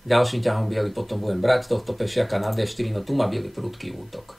Ďalším ťahom biely potom budem brať tohto pešiaka na D4, no tu má biely prudký útok.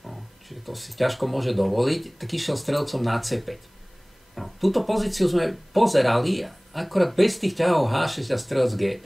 No, čiže to si ťažko môže dovoliť, tak išiel strelcom na C5. No, túto pozíciu sme pozerali akorát bez tých ťahov H6 a strelec G5.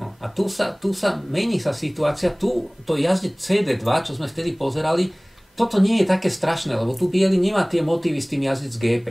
No, a tu sa, tu sa mení sa situácia, tu to jazde CD2, čo sme vtedy pozerali, toto nie je také strašné, lebo tu biely nemá tie motívy s tým jazdec G5,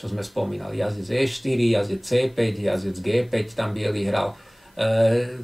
čo sme spomínali. Jazdec E4, jazdec C5, jazdec G5, tam biely hral. E,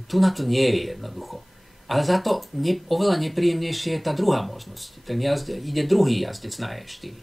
tu na to nie je jednoducho. Ale za to ne, oveľa nepríjemnejšie je tá druhá možnosť. Ten jazde, ide druhý jazdec na E4.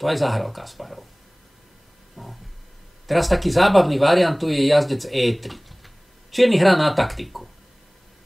To aj zahral Kasparov. No. Teraz taký zábavný variant tu je jazdec E3. Čierny hrá na taktiku.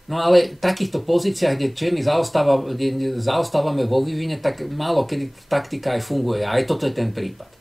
No ale v takýchto pozíciách, kde čierny zaostáva, kde zaostávame vo vývine, tak málo kedy taktika aj funguje. Aj toto je ten prípad.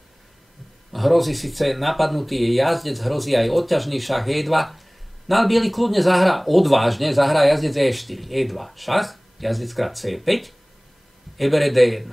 Hrozí síce napadnutý je jazdec, hrozí aj odťažný šach E2, no ale biely kľudne zahrá odvážne, zahrá jazdec E4, E2, šach, jazdec krát C5, E bere D1.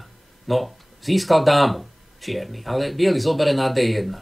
No, získal dámu čierny, ale biely zobere na D1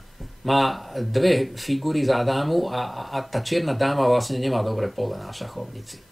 má dve figúry za dámu a, a, a tá čierna dáma vlastne nemá dobré pole na šachovnici.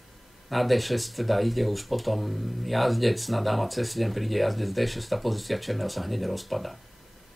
Na D6 teda ide už potom jazdec, na dáma C7 príde jazdec D6, tá pozícia čierneho sa hneď rozpadá.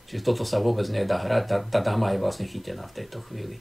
Čiže toto sa vôbec nedá hrať, tá, tá dáma je vlastne chytená v tejto chvíli.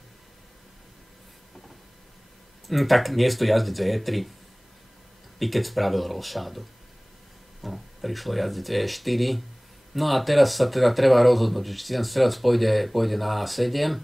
No, tak miesto jazdec E3 Piket spravil rošádu. No, prišlo jazdec E4, No a teraz sa teda treba rozhodnúť, či ten strelec pôjde, pôjde na A7.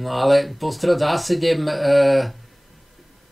No ale po strelec A7 e,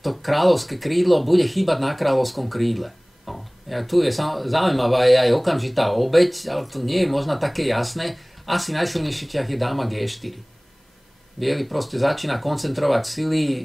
to kráľovské krídlo bude chýbať na kráľovskom krídle. No. Ja, tu je zaujímavá je aj okamžitá obeď, ale to nie je možno také jasné. Asi najsilnejší ťah je dáma G4. Bielý proste začína koncentrovať sily e,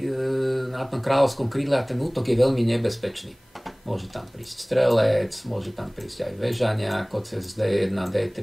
na tom kráľovskom krídle a ten útok je veľmi nebezpečný. Môže tam prísť strelec, môže tam prísť aj vežania, ako cez D1, D3,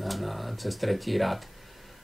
na, na, cez tretí rad.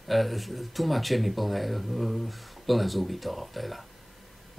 E, tu má černý plné, plné zuby toho teda.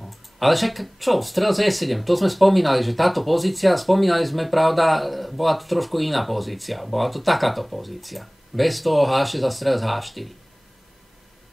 No. Ale však čo, strelec E7, to sme spomínali, že táto pozícia, spomínali sme, pravda, bola to trošku iná pozícia, bola to takáto pozícia. Bez toho H6 a strelec H4.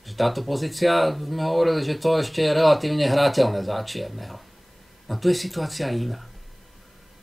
Že táto pozícia, sme hovorili, že to ešte je relatívne hrateľné za čierneho. No tu je situácia iná.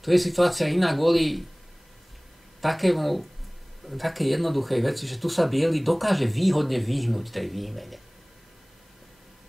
Tu je situácia iná kvôli takému, také jednoduchej veci, že tu sa biely dokáže výhodne vyhnúť tej výmene.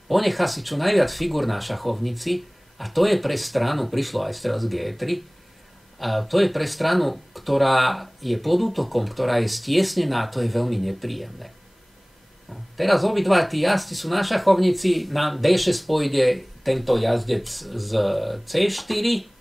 Ponechá si čo najviac figur na šachovnici a to je pre stranu, prišlo aj strelec G3, a to je pre stranu, ktorá je pod útokom, ktorá je stiesnená, to je veľmi nepríjemné. Teraz obidva tí jazdci sú na šachovnici, na D6 pôjde tento jazdec z C4,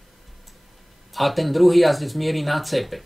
a ten druhý jazdec mierí na C5.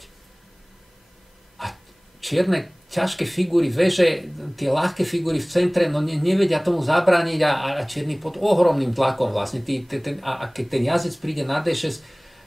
A čierne ťažké figúry, veže, tie ľahké figúry v centre, no ne, nevedia tomu zabrániť a, a čierny pod ohromným tlakom vlastne. Tý, tý, ten, a, a keď ten jazdec príde na D6,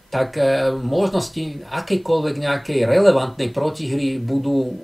tak e, možnosti akejkoľvek nejakej relevantnej protihry budú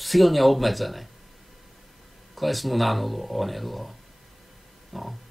silne obmedzené. Klesnú na nulu onedlho. No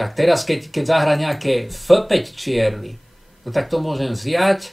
tak teraz keď, keď zahra nejaké F5 čierny, no tak to môžem vziať, e,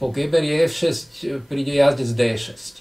po Geberi F6 príde jazdec D6.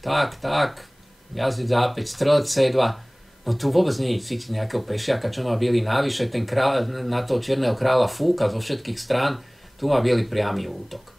Tak, tak, jazdec A5, strelec C2, no tu vôbec nie je cítiť nejakého pešiaka, čo má biely návyše, ten král, na toho čierneho kráľa fúka zo všetkých strán, tu má biely priamy útok.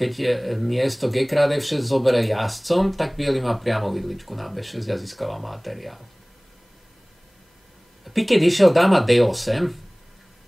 Keď je miesto G krát F6 zoberie jazdcom, tak biely má priamo vidličku na B6 a získava materiál. Piket išiel dáma D8,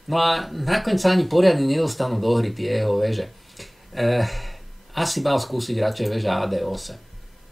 no a nakoniec sa ani poriadne nedostanú do hry tie jeho veže. E, asi mal skúsiť radšej veža AD8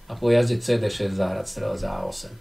a po jazde CD6 zahrať strelec A8.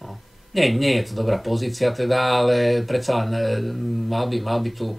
No. Nie, nie je to dobrá pozícia teda, ale predsa len e, mal by, mal by tu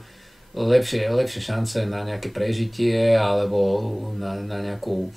lepšie, lepšie šance na nejaké prežitie alebo na, na nejakú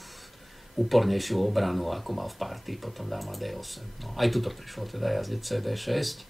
úpornejšiu obranu, ako mal v partii, potom dáma D8. No, aj tu to prišlo teda jazde CD6.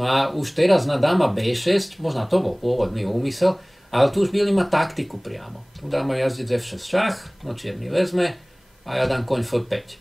No a už teraz na dáma B6, možno to bol pôvodný úmysel, ale tu už bielý má taktiku priamo. Tu dáma jazdec F6 šach, no čierny vezme a ja dám koň F5.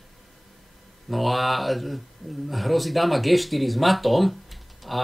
No a hrozí dáma G4 s matom a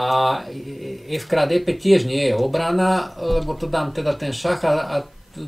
F krát E5 tiež nie je obrana, lebo to dám teda ten šach a, a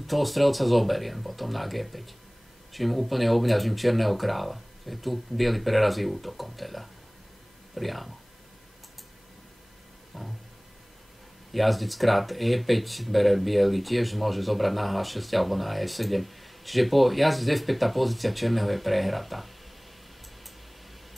toho strelca zoberiem potom na G5. Čím úplne obňažím čierneho kráľa. Tu biely prerazí útokom teda. Priamo. No. Jazdec krát E5 bere biely, tiež môže zobrať na H6 alebo na E7. Čiže po jazdec F5 tá pozícia černého je prehratá.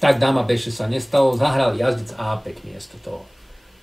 Tak dáma B6 sa nestalo, zahral jazdec A5 miesto toho.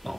No.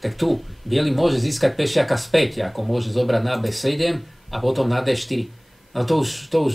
Tak tu biely môže získať pešiaka späť, ako môže zobrať na B7 a potom na D4. No to už, to už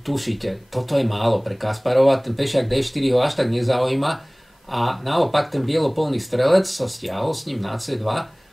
tušíte, toto je málo pre Kasparova, ten pešiak D4 ho až tak nezaujíma, a naopak ten bielopolný strelec sa stiahol s ním na C2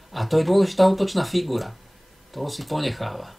a to je dôležitá útočná figura. Toho si ponecháva.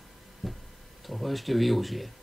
Toho ešte využije.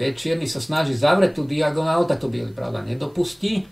Keď čierny sa snaží zavrieť tú diagonálu, tak to biely pravda nedopustí.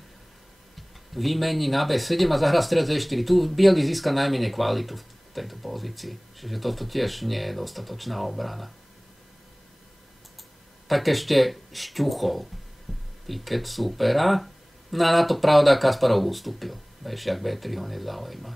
Vymení na B7 a zahrá stred Z4. Tu biely získa najmenej kvalitu v tejto pozícii. Čiže toto tiež nie je dostatočná obrana. Tak ešte šťuchol piket supera No a na to pravda Kasparov ustúpil. Vešiak B3 ho nezaujíma.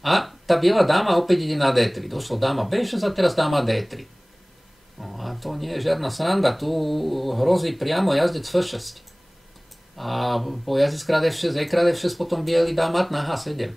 A tá biela dáma opäť ide na D3. Došlo dáma B6 a teraz dáma D3. No a to nie je žiadna sranda. Tu hrozí priamo jazdec F6. A po jazdec krát F6, E krát F6 potom biely dá mat na H7.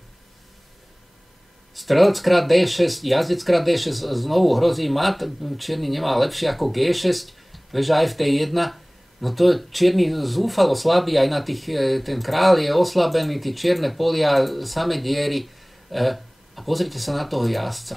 Strelec krát D6, jazdec krát D6 znovu hrozí mat. Čierny nemá lepšie ako G6. Veža FT1 No to čierny zúfalo slabý, aj na tých, e, ten král je oslabený, tie čierne polia, same diery. E, a pozrite sa na toho jazdca.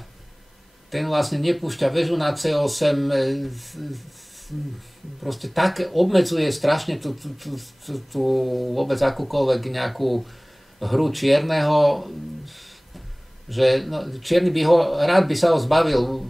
Ten vlastne nepúšťa väžu na C8, e, proste tak obmedzuje strašne tú, tú, tú, tú, tú vôbec akúkoľvek nejakú hru čierneho, že no, čierny by ho, rád by sa ho zbavil,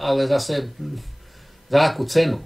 ale zase za akú cenu.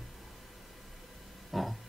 No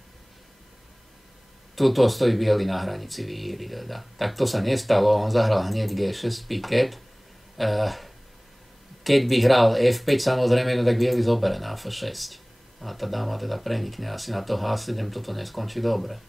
tuto stojí biely na hranici výhry. Teda. Tak to sa nestalo, on zahral hneď G6 piket. Eh, keď by hral F5 samozrejme, no tak biely zobere na F6. A tá dáma teda prenikne asi na to H7, toto neskončí dobre.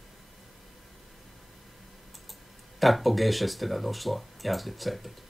Tak po G6 teda došlo jazde C5.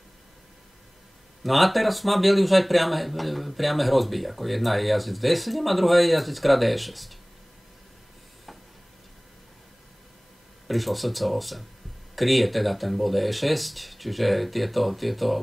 No a teraz má biely už aj priame, priame hrozby, ako jedna je jazdec D7 a druhá je jazdec krát D6. prišlo srdce 8. Kryje teda ten bod E6, čiže tieto, tieto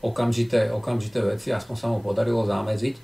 okamžité, okamžité veci, aspoň sa mu podarilo zamedziť.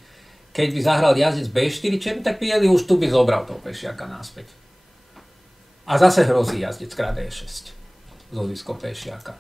Keď by zahral jazdec B4 černý, tak Pieli už tu by zobral toho pešiaka náspäť. A zase hrozí jazdec krát E6 zo ziskom pešiaka.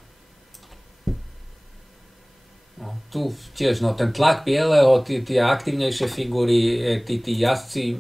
No, tu tiež no, ten tlak bieleho, tie aktívnejšie figúry, e, tí, jazdci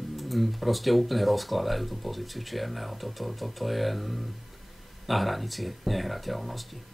proste úplne rozkladajú tú pozíciu čierneho. Toto, toto je na hranici nehrateľnosti.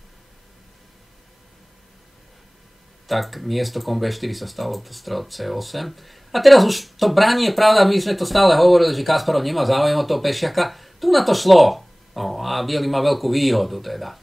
Tak miesto kom B4 sa stalo strel C8. A teraz už to branie, pravda, my sme to stále hovorili, že Kasparov nemá záujem o toho pešiaka. Tu na to šlo. No, a Bielý má veľkú výhodu teda.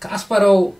Kasparov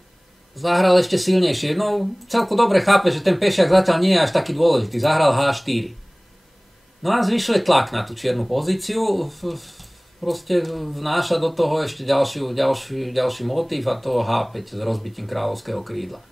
zahral ešte silnejšie. No celku dobre chápe, že ten pešiak zatiaľ nie je až taký dôležitý. Zahral H4. No a zvyšuje tlak na tú čiernu pozíciu. Proste vnáša do toho ešte ďalší, ďalší, ďalší motív a to H5 s rozbitím kráľovského krídla.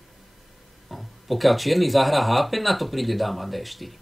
Pokiaľ čierny zahrá H5, na to príde dáma D4.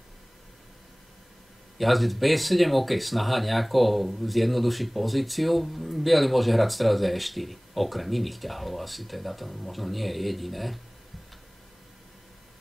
Jazdec B7, OK, snaha nejako zjednodušiť pozíciu. Bielý môže hrať strelec E4 okrem iných ťahov asi teda, to možno nie je jediné.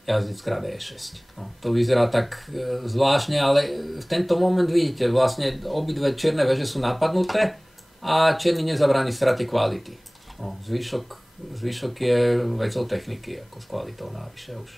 jazdec krát E6. No, to vyzerá tak e, zvláštne, ale v tento moment vidíte, vlastne obidve čierne veže sú napadnuté a čierny nezabráni strate kvality. No, zvyšok, zvyšok je vecou techniky, ako s kvalitou návyše už.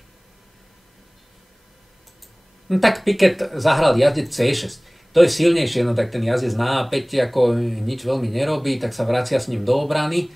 No tak Piket zahral jazdec C6. To je silnejšie, no tak ten jazdec na A5 ako nič veľmi nerobí, tak sa vracia s ním do obrany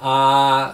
a e,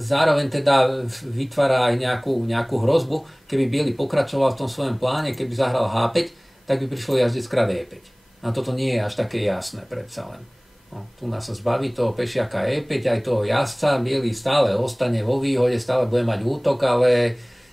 zároveň teda vytvára aj nejakú, nejakú hrozbu. Keby Bielý pokračoval v tom svojom pláne, keby zahral H5, tak by prišlo jazdec krát E5. A toto nie je až také jasné predsa len. No, tu nás sa zbaví toho pešiaka E5, aj toho jazdca, Bielý stále ostane vo výhode, stále bude mať útok, ale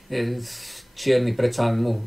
e, čierny predsa mu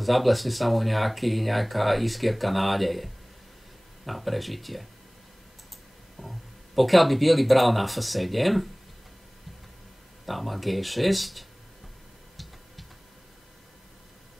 zablesne sa mu nejaký, nejaká iskierka nádeje na prežitie. Pokiaľ by biely bral na F7, tam má G6,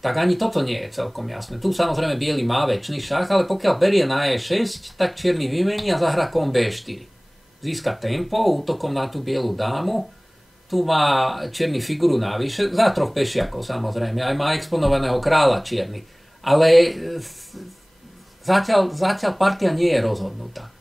tak ani toto nie je celkom jasné. Tu samozrejme biely má väčší šach, ale pokiaľ berie na E6, tak čierny vymení a zahra kom B4. Získa tempo útokom na tú bielu dámu. Tu má čierny figuru navyše, za troch pešiakov samozrejme, aj má exponovaného kráľa čierny. Ale zatiaľ, zatiaľ partia nie je rozhodnutá.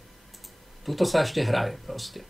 Tuto sa ešte hraje proste.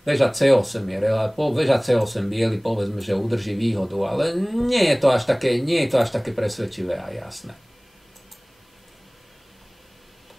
Veža C8 je, po, veža C8 biely povedzme, že udrží výhodu, ale nie je to až také, nie je to až také presvedčivé a jasné.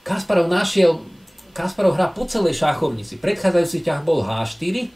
Kasparov našiel, Kasparov hrá po celej šachovnici. Predchádzajúci ťah bol H4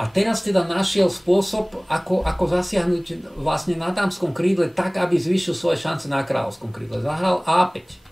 a teraz teda našiel spôsob, ako, ako zasiahnuť vlastne na dámskom krídle tak, aby zvýšil svoje šance na kráľovskom krídle. Zahral A5.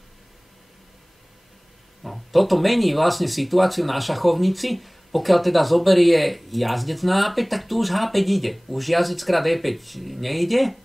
No, toto mení vlastne situáciu na šachovnici. Pokiaľ teda zoberie jazdec na A5, tak tu už H5 ide. Už jazdec krát E5 nejde.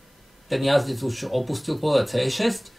Ten jazdec už opustil pole C6.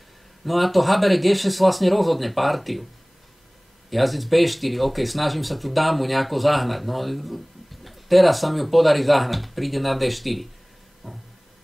No a to H G6 vlastne rozhodne partiu. Jazdec B4, OK, snažím sa tu dámu nejako zahnať. No, teraz sa mi ju podarí zahnať. Príde na D4.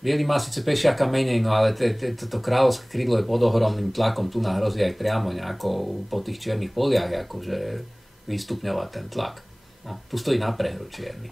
Bielý má síce pešiaka menej, no ale toto kráľovské krídlo je pod ohromným tlakom, tu nahrozí aj priamo nejako po tých čiernych poliach, akože vystupňovať ten tlak. No, tu stojí na prehru čierny.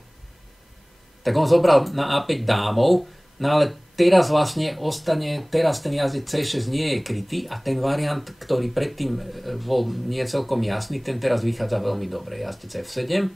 Tak on zobral na A5 dámov, no ale teraz vlastne ostane, teraz ten jazdec C6 nie je krytý a ten variant, ktorý predtým e, bol nie celkom jasný, ten teraz vychádza veľmi dobre. Jazdec F7,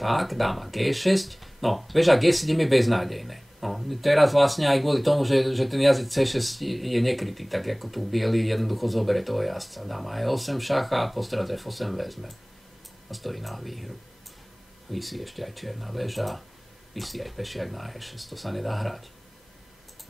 tak, dáma G6, no, veža G7 je beznádejné. No, teraz vlastne aj kvôli tomu, že, že ten jazyk C6 je nekrytý, tak ako tu biely jednoducho zoberie toho jazdca. Dá má E8 šacha a postrad F8 vezme. A stojí na výhru. Vysí ešte aj čierna väža, vysí aj pešiak na E6, to sa nedá hrať.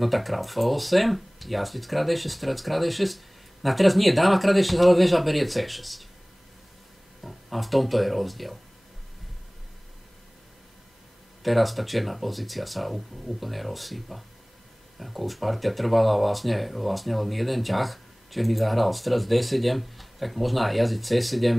No tak král F8, jazdec krát E6, strelec krát E6. No a teraz nie dáma krát E6, ale väža berie C6. No, a v tomto je rozdiel teraz tá čierna pozícia sa úplne rozsýpa. Ako už partia trvala vlastne, vlastne len jeden ťah, čierny zahral stres D7, tak možno aj jazyc C7 e,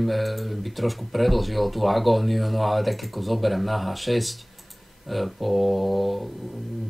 by trošku predlžil tú agóniu, no ale tak ako zoberiem na H6, e, po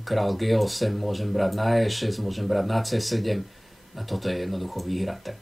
král G8 môžem brať na E6, môžem brať na C7 a toto je jednoducho vyhraté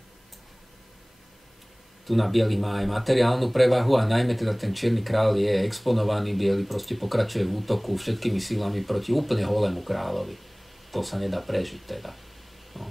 tu na biely má aj materiálnu prevahu a najmä teda ten čierny král je exponovaný, biely proste pokračuje v útoku všetkými sílami proti úplne holému kráľovi. To sa nedá prežiť teda. No.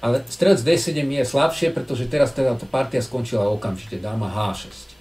Ale strelec D7 je slabšie, pretože teraz teda tá partia skončila okamžite, dáma H6.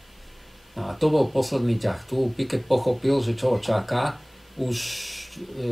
No a to bol posledný ťah. Tu Piket pochopil, že čo ho čaká, už e,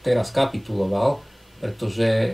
teraz kapituloval, pretože e,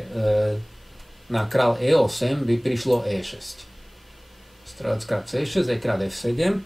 na král E8 by prišlo E6 strelec krát C6, E krát F7.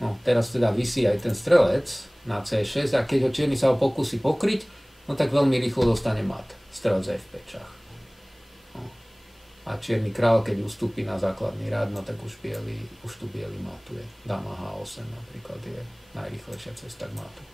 No, teraz teda vysí aj ten strelec na C6 a keď ho čierny sa ho pokusí pokryť, no tak veľmi rýchlo dostane mat. Strelec F5 šach. A čierny král, keď ustúpi na základný rád, no tak už, bielý, už tu bielý matuje. Dáma H8 napríklad je najrýchlejšia cesta k matu.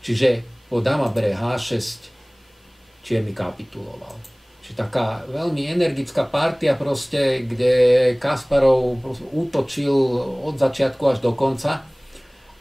Čiže po dáma bere H6 čierny kapituloval. Čiže taká veľmi energická partia proste, kde Kasparov útočil od začiatku až do konca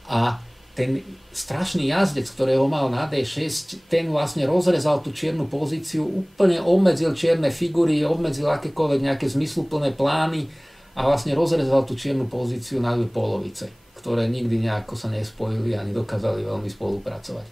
a ten strašný jazdec, ktorého mal na D6, ten vlastne rozrezal tú čiernu pozíciu, úplne obmedzil čierne figury, obmedzil akékoľvek nejaké zmysluplné plány a vlastne rozrezal tú čiernu pozíciu na dve polovice. ktoré nikdy nejako sa nespojili ani dokázali veľmi spolupracovať.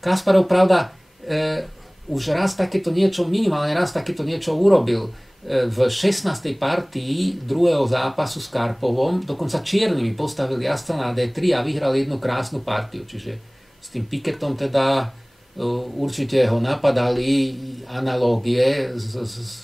Kasparov, pravda, e, už raz takéto niečo, minimálne raz takéto niečo urobil v 16. partii druhého zápasu s Karpovom, dokonca čiernymi postavili jazdca na D3 a vyhrali jednu krásnu partiu, čiže s tým Piketom teda e, určite ho napadali analógie s, s, s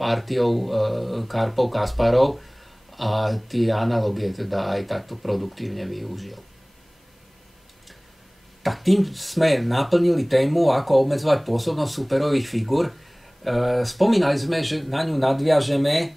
partiou Karpov Kasparov a tie analogie teda aj takto produktívne využil. Tak tým sme naplnili tému, ako obmedzovať pôsobnosť superových figur. E, spomínali sme, že na ňu nadviažeme e,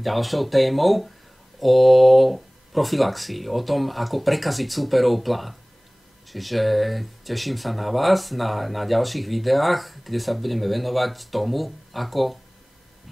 ďalšou témou o profilaxii, o tom, ako prekaziť superov plán. Čiže teším sa na vás na, na ďalších videách, kde sa budeme venovať tomu, ako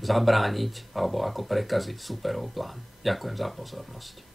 zabrániť alebo ako prekaziť superov plán. Ďakujem za pozornosť.